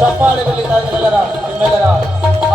ಚಪ್ಪಾಳೆ ಬೆಳೀತಾ ಎಲ್ಲರ ನಿಮ್ಮೆಲ್ಲರ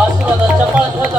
ಆಶೀರ್ವಾದ ಚಪ್ಪಾಳೆ ಧ್ವಜ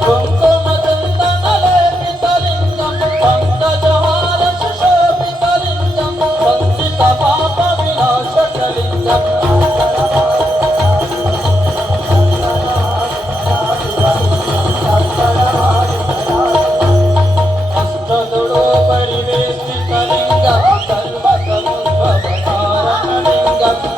ಕುಂಕುಮದಂತನಲೇಪಿತಲಿಂಗಂ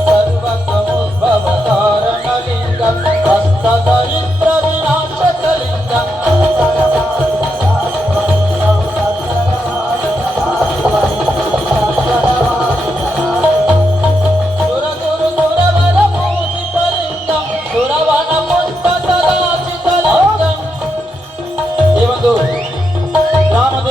సర్వసముద్భవ కారణలింగం హస్తదరిద్ర వినాశకలింగం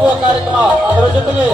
ತುಂಬುವ ಕಾರ್ಯಕ್ರಮ ಅದರ ಜೊತೆಗೆ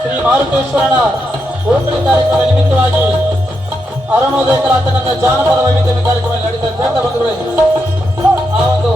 ಶ್ರೀ ಮಾರುತೇಶ್ವರನ ಓಕಳಿ ಕಾರ್ಯಕ್ರಮ ನಿಮಿತ್ತವಾಗಿ ಅರುಣೋದಯ ಕಲಾತನದ ಜಾನಪದ ವೈವಿಧ್ಯ ಕಾರ್ಯಕ್ರಮ ನಡೀತಾ ಅಂತ ಬಂಧುಗಳೇ, ಆ ಒಂದು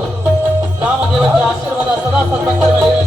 ಆಶೀರ್ವಾದ ಸದಾ ಸದ್ಭಕ್ತರ ಮೇಲೆ ಇರಲಿ